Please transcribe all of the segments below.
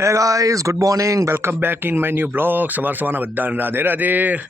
Hey guys good morning welcome back in my new blog સવાર સવારના બધાને રાધે રાધે.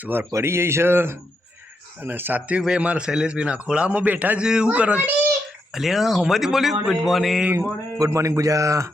સવાર પડી જઈ છે. અને સાત્વિકભાઈ મારા શૈલેષભાઈના ખોળામાં બેઠા છે શું કરો. અલે હમણાંથી બોલ્યું? Good morning good morning Pooja.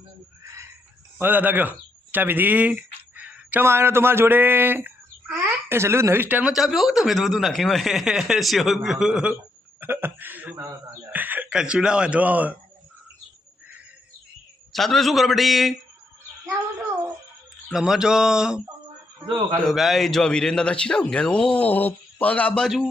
ઓ દાદા કયો ચા પીધી? ચમ આવ્યો તમારા જોડે? એ સલું નવી સ્ટાઇલમાં ચા પીવો તમે? તો બધું નાખી મેં સેવ પીવું ના વાંધો આવે. સાતવે શું કરો બેટી? રમો છો તો ગાય જો વિરેન દાદા ઊંઘ્યા છે. ઓહો પગ આ બાજુ.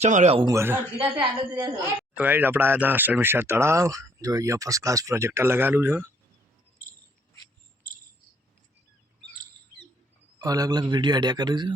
ચમ અરે આવું ઊંઘે છે તો ગાઈડ આપણે આવ્યા હતા શર્મિષ્ઠા તળાવ. જો અહીંયા ફર્સ્ટ ક્લાસ પ્રોજેક્ટર લગાવેલું છે. અલગ અલગ વીડિયો આઈડિયા કર્યું છે.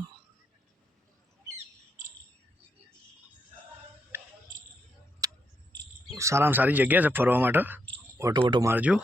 સારામાં સારી જગ્યા છે ફરવા માટે. ઓટો ઓટો મારજો.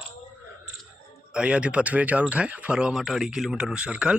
અહીંયાથી પથવે ચાલુ થાય, ફરવા માટે અઢી કિલોમીટરનું સર્કલ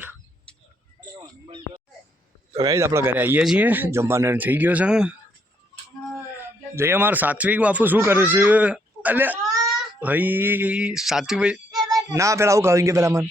તો ગાઈ આપણા ઘરે આવીએ છીએ. જમવાનું થઈ ગયો છે. જઈએ અમારા સાત્વિક બાપુ શું કરે છે? એટલે ભાઈ, સાત્વિક ના, પેલા આવું ખાવું કે પેલા મને?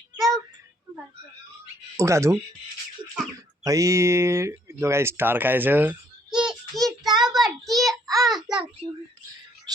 શું ખાધું? ભાઈ, જો ગાઈ સ્ટાર ખાય છે.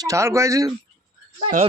સ્ટાર ખાય છે?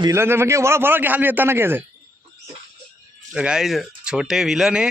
વિલન કેવું? કે બરો બરો કે હાલ વેતા ના કે છે? તો ગાઈ છોટે વિલન એ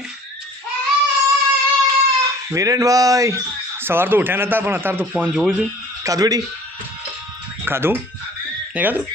વિરેનભાઈ. સવાર તો ઉઠ્યા નતા પણ અત્યારે તો ફોન જોઉં છું. ખાધું બેટી? ખાધું? નહીં ખાધું?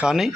ખા નહીં?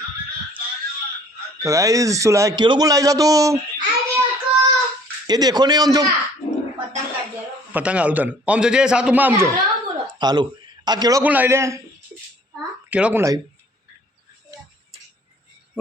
તો ગાઈ શું લાય? કેળું કોણ લાવી તું એ દેખો નહીં આમ જો. પતંગ હાલું તને. આમ જજે સાતુમાં આમ જો. હાલું. આ કેળો કોણ લાવી લે? કેળો કોણ લાવી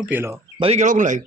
પેલો. ભાઈ કેળો કોણ લાવી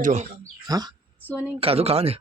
જો હા ખાધું ખાવા ને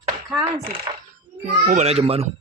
હું બનાવી જમવાનું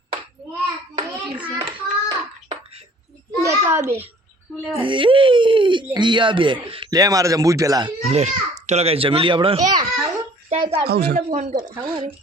ઈયા બે લે મારે જમવું જ પેલા લે ચલો કઈ જમી લઈએ આપણે છે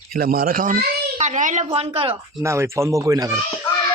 એટલે મારે ખાવાનું ફોન કરો ના ભાઈ ફોનમાં કોઈ ના કરે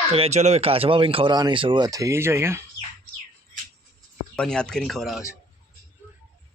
તો કઈ ચલો ભાઈ કાચબા ભાઈ ખવડાવવાની શરૂઆત થઈ ગઈ છે અહીંયા પણ યાદ કરીને ખવડાવે છે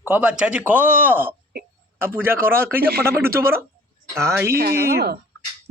કો બચ્ચાજી કો આ પૂજા કરો કઈ જાઓ ફટાફટ ઊંચો બરો. હા ઈ.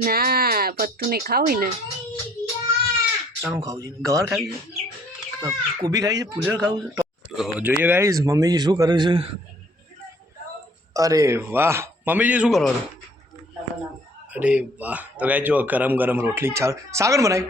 ના પત્તું નહીં ખાવું ને. શાનું ખાવું છે? ગવાર ખાવી છે? કોબી ખાવી છે પુલર ખાવું છે? તો જોઈએ ગાઈઝ મમ્મીજી શું કરે છે? અરે વાહ મમ્મીજી શું કરો છો? અરે વાહ. તો ગાઈ જો ગરમ ગરમ રોટલી ચાલ સાગર બનાવી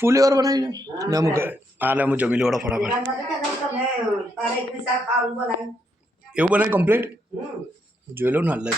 ફૂલેવર બનાવી છે ને અમુક હા લે હું જમી લો ફટાફટ એવું બનાવે કમ્પ્લીટ જોઈ લો ને હાલ જ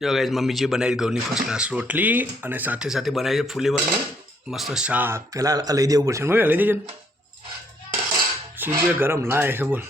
જો ગાઈઝ મમ્મીજી બનાવી ઘઉંની ફર્સ્ટ ક્લાસ રોટલી અને સાથે સાથે બનાવી છે ફૂલેવરનું મસ્ત શાક પહેલાં આ લઈ દેવું પડશે મમ્મી આ લઈ દેજે ને સીધું એ ગરમ લાય છે બોલ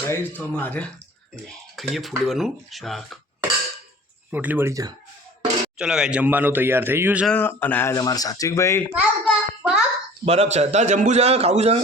ગાઈઝ તો અમે આજે ખાઈએ ફૂલેવરનું શાક રોટલી બળી છે ચલો ભાઈ જમવાનું તૈયાર થઈ ગયું છે અને આ તમારા સાત્વિકભાઈ. બરફ છે. તા જમવું છે? ખાવું છે?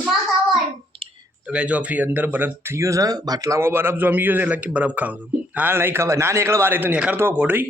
તો ભાઈ જો અંદર બરફ થઈ ગયો છે. બાટલામાં બરફ જમી ગયો છે, એટલે કે બરફ ખાવ છું. હા નહીં ખબર ના નીકળે બાર તો નીકળતો ગોડોઈ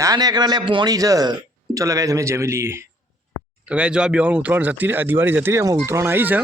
ના નીકળે લે, પોણી છે. ચલો ભાઈ તમે જમી લઈએ. તો ભાઈ જો આ બેવાનું ઉત્તરાયણ જતી દિવાળી જતી રહી અમે ઉત્તરાયણ આવી છે.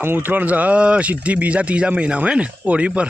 આમ ઉત્તરાયણ સીધી બીજા ત્રીજા મહિનામાં, હે ને, હોળી પર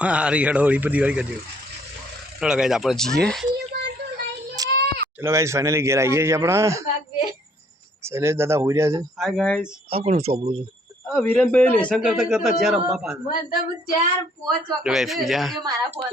હારી હેડો હોળી પર દિવાળી કરી ચલો ગાઈ આપણે જઈએ. ચલો ગાઈ ફાઇનલી ઘેર આવીએ છીએ આપણા. શૈલેષ દાદા હોઈ રહ્યા છે. હાય ગાઈસ આ કોનું ચોપડું છે? આ વિરેનભાઈ લેસન કરતા કરતા જ્યાં રમવા પાછા તો ગાઈ પૂજા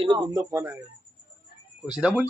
એનો બુમનો ફોન આવ્યો સીધા બોલ.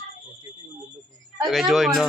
તો ગાઈ જો એમનો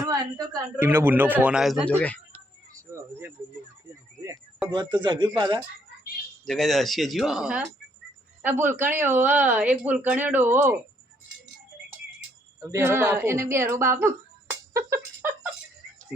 એમનો બુનનો ફોન આવ્યો છે જો કે વાત તો જગી પાછા. જગ્યાએ હસીએ જીવો બોલકણીઓ એક બોલકણીઓ ડોહો. એને બેરો બાપુ.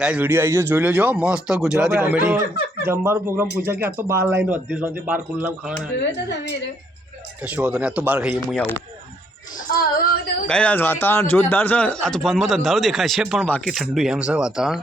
ગાઈસ વિડિયો આવી ગયો જોઈ લેજો મસ્ત ગુજરાતી કોમેડી જમવાનો પ્રોગ્રામ પૂછ્યા કે આ તો બાર લાઈન અધ્યક્ષ સુધી બાર ખુલ્લામ ખાવાના જોયો તો તમે રે. કશો તો ને આ તો બાર ખાઈએ હું આવું. ગાઈસ આજ વાતાવરણ જોરદાર છે. આ તો ફોનમાં તો અંધારું દેખાય છે પણ બાકી ઠંડુ એમ છે વાતાવરણ.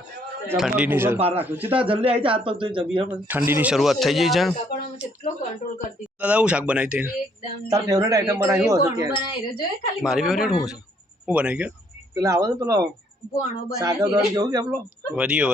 ઠંડીની જમવાનો શરૂ બહાર રાખ્યો. સીધા જલ્દી આવી જાય હાથ પગ જમી ઠંડીની શરૂઆત થઈ ગઈ છે. પણ અમે કેટલો દાદા હું શાક બનાવી તે? તાર ફેવરેટ આઈટમ બનાવ્યું હતું બનાવી રહ્યો. જોયો મારી ફેવરેટ શું છે? હું બનાવી ગયો? પેલા આવે પેલો વરિયો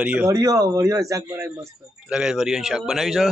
વરિયો. શાક બનાવી મસ્ત. લગાય શાક છે.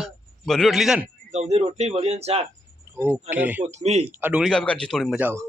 ઘરની રોટલી છે ને? ઘઉંની રોટલી વડિયાનું શાક. ઓકે. આ ડુંગળી કાપી કાઢી થોડી મજા આવે.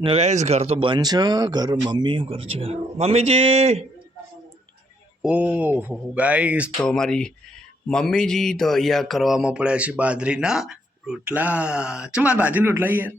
ગાઈસ ઘર તો બંધ છે. ઘર મમ્મી ઘર છે. મમ્મીજી! ઓહો ગાઈસ તો મારી મમ્મીજી તો અહીંયા કરવામાં પડ્યા છે બાજરીના રોટલા. ચમ મારા બાજરી રોટલા યાર?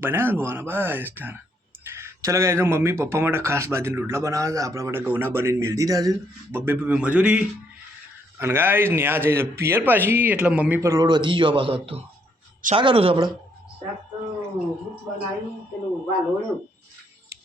બનાવે ગોવાના? બસ તાર ચલો ગાય તો મમ્મી પપ્પા માટે ખાસ બાજરીના રોટલા બનાવે છે. આપણા માટે ઘઉંના બનીને મેળ દીધા છે. બબ્બે બબ્બે મજૂરી. અને ગાઈસ ન્યા જઈ પિયર પાછી એટલે મમ્મી પર લોડ વધી ગયો પાછો તો. શાકાનું છે આપણે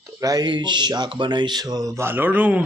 તો ગાઈસ શાક બનાવીશ વાલોળનું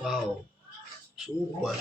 વાવ સુપર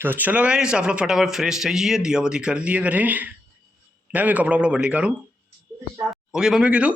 તો ચલો ગાઈસ આપણે ફટાફટ ફ્રેશ થઈ જઈએ દિયાબતી કરી દઈએ ઘરે. મેં કપડાં બપડા બદલી કાઢું. ઓકે મમ્મી કીધું?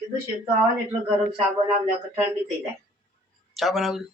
કીધું છે તો આવે એટલો ગરમ ચા બનાવ ઠંડી થઈ જાય. ચા બનાવું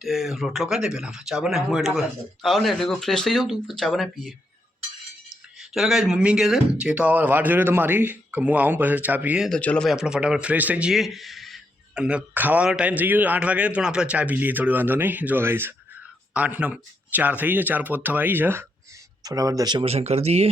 તે રોટલો કરી દે પહેલાં ચા બનાવ હું એટલે આવ ને એટલે ફ્રેશ થઈ જાઉં તું ચા બનાવી પીએ. ચલો કાંઈ મમ્મી કહે છે, જે તો વાટ જોડે તો મારી કે હું આવું પછી ચા પીએ. તો ચલો ભાઈ, આપણે ફટાફટ ફ્રેશ થઈ જઈએ. અને ખાવાનો ટાઈમ થઈ ગયો આઠ વાગે, પણ આપણે ચા પી લઈએ, થોડી વાંધો નહીં. જો ગાઈશ આઠના ચાર થઈ છે, ચાર પોત થવા આવી છે. ફટાફટ દર્શન વર્શન કરી દઈએ.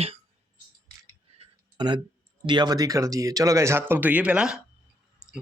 અને દિયાબધી કરી દઈએ. ચલો ગાઈસ હાથ પગ ધોઈએ પહેલાં.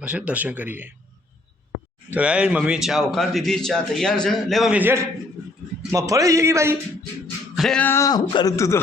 પછી દર્શન કરીએ. તો ગાય મમ્મી ચા ઉકાળી દીધી, ચા તૈયાર છે. લે મમ્મી, જેઠ, મગફળી જઈ ગઈ ભાઈ. અરે શું કરું તું તો?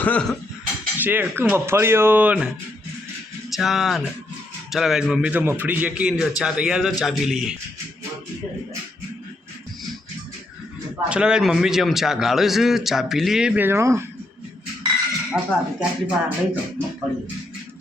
શેક મફળીઓ ને? ચા ને. ચાલો ગાઈસ મમ્મી તો મફળી મગફળી શેકીને ચા તૈયાર છે ચા પી લઈએ. ચલો ગાય મમ્મી જેમ આમ ચા ગાળે છે ચા પી લઈએ બે જણો.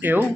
તો એવું?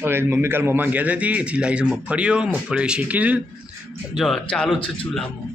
તો મમ્મી કાલ મમ્મા ગયા હતી એથી લાવી છે મફળીઓ મફળીઓ શેકી છે. જો ચાલુ જ છે ચૂલામાં.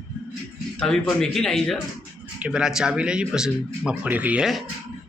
તવી પર મેકીને આવી છે કે પેલા ચા પી લેજી પછી મફળીઓ કહીએ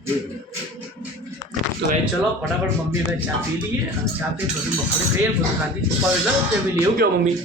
તો ગાઈ ચલો ફટાફટ મમ્મી હવે ચા પી લઈએ અને ચા પી પછી મગફળી ખાઈએ પછી ખાતી પપ્પા એટલે ચા પી લઈએ એવું કેવું મમ્મી.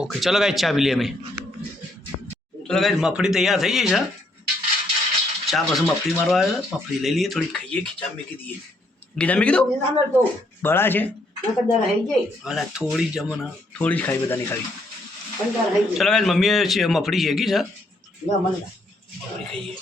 ઓકે ચલો ગાઈ ચા પી લઈએ અમે. ચલો ગાય મફળી તૈયાર થઈ ગઈ છે. ચા પછી મફળી મારવા આવ્યો મફળી મગફળી લઈ લઈએ થોડી ખાઈએ ખીચા મેકી દઈએ. ગીતા મેકી દો તો બળા છે. અલા થોડી જમણ થોડી જ ખાઈ બધાની ખાવી. ચલો ગાઈ મમ્મીએ છે મફળી શેકી છે. મફળી ખાઈએ.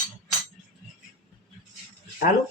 હાલો?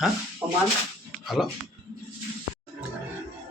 હા? અમારું? હાલો.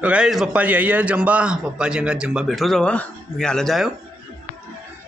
તો ગાઈઝ પપ્પાજી આવી જમવા. પપ્પાજી અંગાત જમવા બેઠો છો હવે. હું હાલ જ આવ્યો.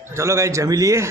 તો ચલો ગાઈઝ જમી લઈએ.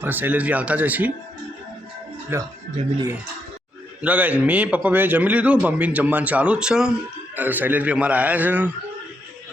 પણ શૈલેષજી આવતા જ છીએ લો જમી લઈએ. જો ગાઈઝ મેં પપ્પા ભાઈ જમી લીધું. મમ્મીને જમવાનું ચાલુ જ છે. શૈલેષભાઈ અમારા આવ્યા છે.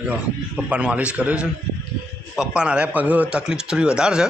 જો પપ્પાને માલિશ કર્યું છે. પપ્પાના હારે પગ તકલીફ થોડી વધારે છે.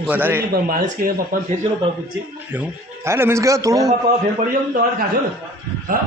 વધારે માલિશ કરીને પપ્પાને ફેર પૂછશે એવું? હા એટલે મીન્સ કે થોડું પપ્પા ફેર પડી જાય તમારે ખાશો ને. હા?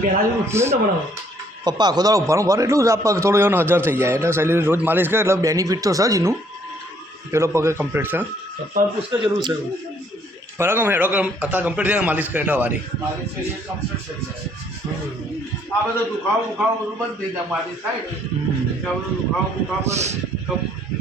પહેલાં જેવું ઉઠ્યું ને તમારા પપ્પા આખો દાડો ઉભાનું ભરે એટલું જ આ પગ થોડો એનો હજાર થઈ જાય. એટલે શૈલી રોજ માલિશ કરે એટલે બેનિફિટ તો છે જ એનું. પેલો પગ કમ્પ્લીટ છે. પપ્પા પૂછતો જરૂર છે. બરાબર અમે હેડો અત્યારે કમ્પ્લીટ થઈને માલિશ કરે એટલે વારી. આ બધો દુખાવો બુખાવો બધું બંધ થઈ જાય માલિશ થાય ને. એટલે બધું દુખાવો બુખાવો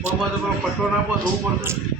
પગમાં તો પટ્ટો નાખવો ધોવું પડશે.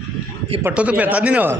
એ પટ્ટો તો પહેરતા જ નહીં ને હવે?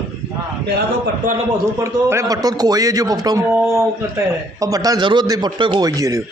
પહેલાં તો પટ્ટો આટલો બધો પડતો અરે પટ્ટો તો ખોવાઈ ગયો પટ્ટો. પટ્ટાની જરૂર જ નહીં પટ્ટો ખોવાઈ ગયો રહ્યો.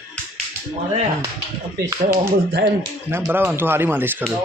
ને. બરાબર તો સારી માલિશ કરો.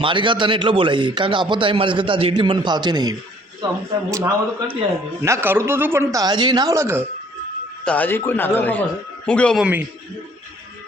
મારી કાં તને એટલો બોલાવી કારણ કે આપો તારી માલિશ કરતા જેટલી મને ફાવતી નહીં. ના કરી તો તું પણ તાજી ના આવડે કે તાજી કોઈ ના કરે. શું કહેવો મમ્મી?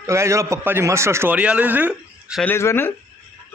તો કાંઈ ચલો પપ્પાજી મસ્ત સ્ટોરી આલી છે શૈલેષભાઈને.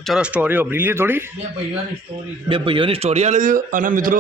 ચલો સ્ટોરી વાપરી લઈએ થોડી. બે ભાઈઓની સ્ટોરી બે ભાઈઓની સ્ટોરી આલી છે. અને મિત્રો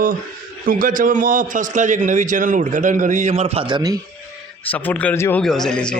ટૂંક જ સમયમાં ફર્સ્ટ ક્લાસ એક નવી ચેનલનું ઉદ્ઘાટન કરી છે મારા ફાધરની સપોર્ટ કરજો હું કેવો છે કાલે જ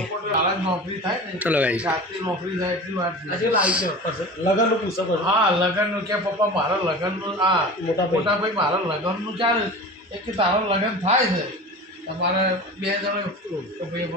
નોકરી થાય ચલો ગાઈ છે. લાવી છે લગનનું પૂછો હા લગ્નનું કે પપ્પા મારા લગ્નનું હા મોટા. મોટા ભાઈ મારા લગ્નનું ચાલે એ કે તારું લગ્ન થાય છે. તમારે બે જણા તો ભાઈ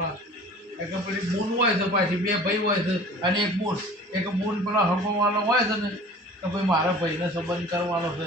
એક પેલી બૂન હોય છે પાછી બે ભાઈ હોય છે અને એક બૂન. એક બૂન પેલા હંપવાળો હોય છે ને કે ભાઈ મારા ભાઈને સંબંધ કરવાનો છે.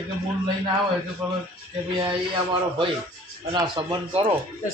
એક બૂન લઈને આવે કે પેલો કે ભાઈ આ એ અમારો ભાઈ. અને આ સંબંધ કરો. એ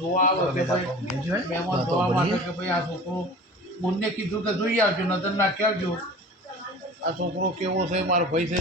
જોવા આવે કે ભાઈ મહેમાન જોવા માટે કે ભાઈ આ છોકરો બુનને કીધું કે જોઈ આવજો નજર નાખી આવજો. આ છોકરો કેવો છે મારો ભાઈ છે